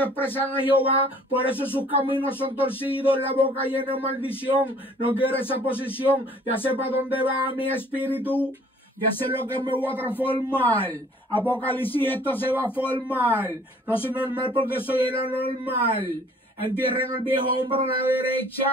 desprecian a Jehová, por eso sus caminos son torcidos, la boca llena de maldición. No quiero esa posición, ya sé para dónde va mi espíritu. Ya sé lo que me voy a transformar. Apocalipsis, esto se va a formar. No soy normal porque soy el anormal. Entierren al viejo hombre a la derecha.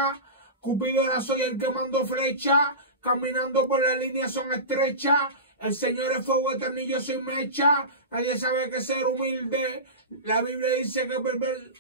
Cupido era soy el que mando flecha. Caminando por la línea son estrechas. El Señor es fuego y yo soy mecha. Nadie sabe que ser humilde. La Biblia dice que perder.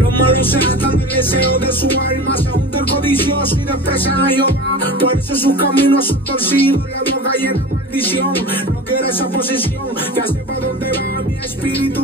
Los malos se atan el deseo de su alma, se juntan codiciosos y desprecian a Jehová. Por eso sus caminos son torcidos, la boca llena de maldición. No quiero esa posición, ya sé para dónde va mi espíritu,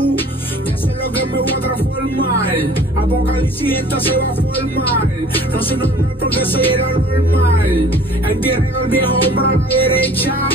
me voy a transformar. Apocalipsis, esto se va a formar. No soy normal porque soy el anormal. Entierren al viejo hombre a la derecha.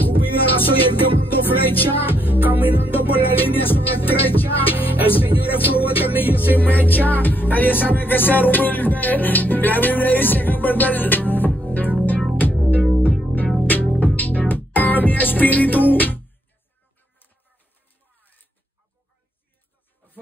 Cupidera soy el que mando flecha. Caminando por la línea son estrechas. El Señor es fuego eterno y yo soy mecha. Nadie sabe que ser humilde. La Biblia dice que perder a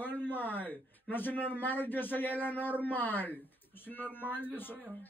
Formal. No soy normal, yo soy el anormal. No soy normal, yo soy el...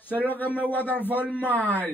Sé lo que me voy a transformar.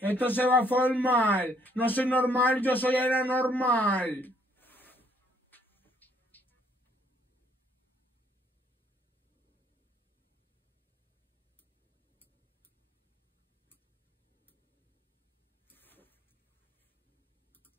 Esto se va a formar. No soy normal, yo soy el anormal.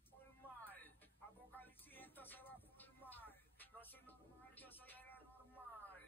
Formar. Apocalipsis, esto se va a formar. No soy normal, yo soy el anormal.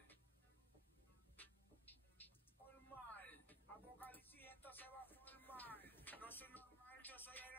Formar. Apocalipsis, esto se va a formar. No soy normal, yo soy el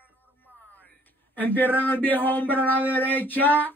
anormal. Entierran al viejo hombre a la derecha.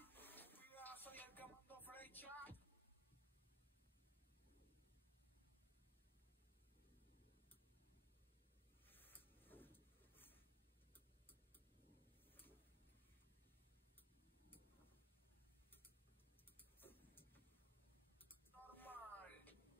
Normal.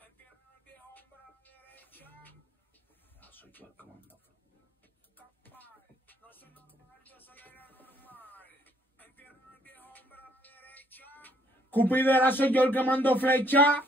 Entierran al viejo hombre a la derecha. Cupido era soy yo el que mando flecha.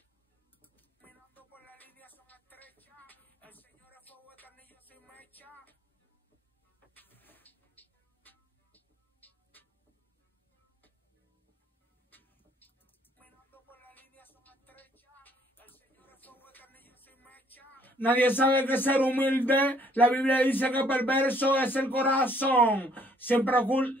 Nadie sabe que ser humilde. La Biblia dice que perverso es el corazón. Siempre oculta.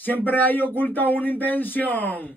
Siempre hay oculta una intención.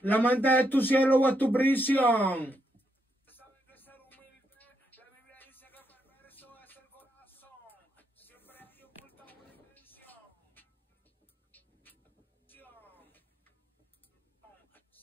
La mente es tu cielo o es tu prisión. Sabe que ser humilde. La Biblia dice que perverso es el corazón. Siempre hay oculta una intención.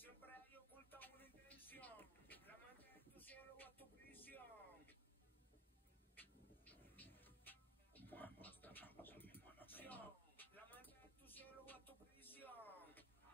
Siempre hay oculta una intención. La mente es tu cielo o es tu prisión.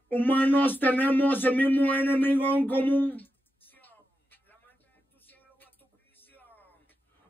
Humanos tenemos el mismo enemigo en común.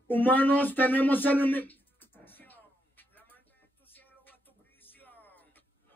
Humanos tenemos enemi- La mente es tu cielo o es tu prisión.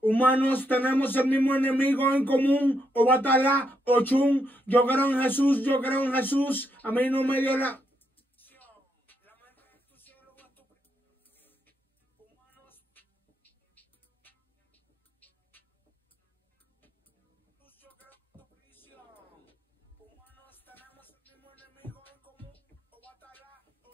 Humanos tenemos el mismo enemigo en común, o Batalá, o Chun. Yo creo en Jesús, yo creo en Jesús. A mí no me dio la...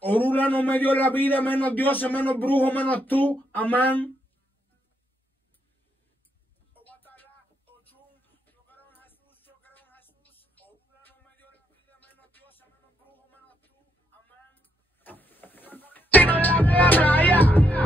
Orula no me dio la vida, menos Dios, menos brujo, menos tú.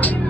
Los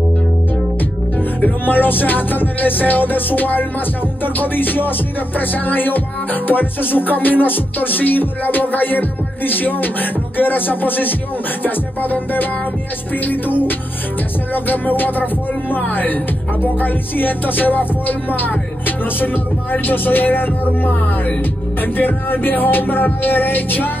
malos se atan del deseo de su alma, se junta el codicioso y desprecian a Jehová. Por eso sus caminos son torcidos, la boca llena de maldición. No quiero esa posición, ya sé para dónde va mi espíritu, ya sé lo que me voy a transformar. Apocalipsis, esto se va a formar. No soy normal, yo soy el anormal. Entierran al viejo hombre a la derecha.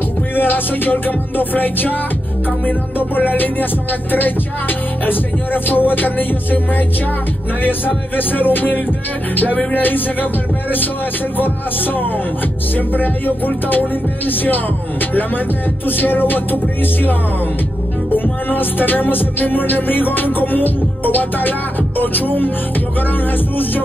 Cupidera soy yo el que mando flecha. Caminando por la línea son estrechas. El Señor es fuego eterno y yo soy mecha. Nadie sabe que ser humilde. La Biblia dice que perverso es el corazón. Siempre hay oculta una intención. La mente es tu cielo o es tu prisión. Humanos tenemos el mismo enemigo en común. O Batalá o Chum. Yo creo en Jesús, yo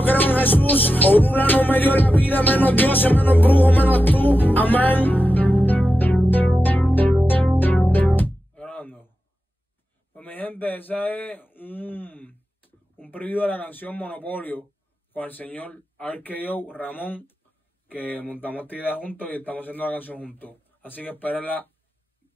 creo en Jesús. Orula no me dio la vida, menos Dios, menos brujo, menos tú. Amén. Mi gente, esa es un, un preview de la canción Monopolio con el señor RKO Ramón, que montamos esta idea juntos y estamos haciendo la canción juntos. Así que espérenla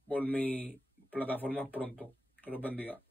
por mis plataformas pronto. Que los bendiga.